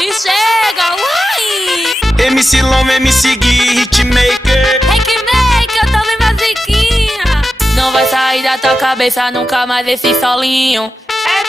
E chega, uai! MC Loma, MC Gui, Hitmaker Hitmaker, eu tô bem basiquinha Não vai sair da tua cabeça nunca mais esse solinho é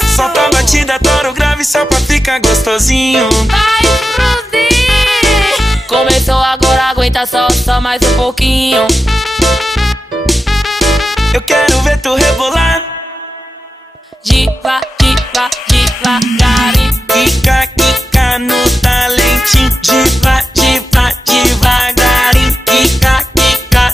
sucesso! Solta a batida, toro grave só pra ficar gostosinho Vai explodir! Começou agora, aguenta só, só mais um pouquinho Eu quero ver tu rebolar Diva, diva, devagarinho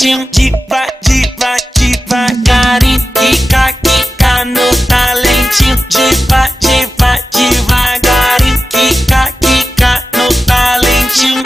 talentinho Diva, diva, devagarinho Kika, kika no talentinho Diva, diva, devagarinho Kika, kika no talentinho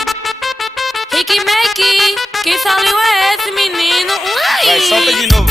Rick Make, que solinho é esse menino? Uai! Vai, solta de novo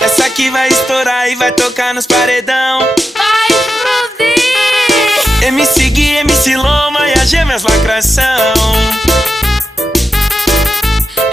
Essa aqui vai estourar e vai tocar nos paredão gêmeas lacração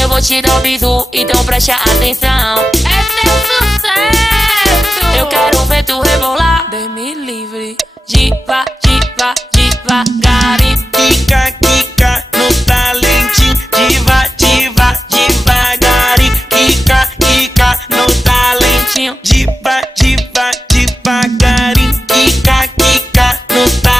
Eu vou te dar um bisu, então preste atenção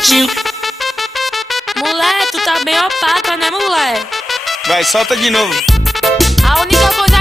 talentinho Mulher, tu tá bem opaca, né mulher? Vai, solta de novo A única coisa